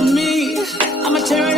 me. I'ma tear it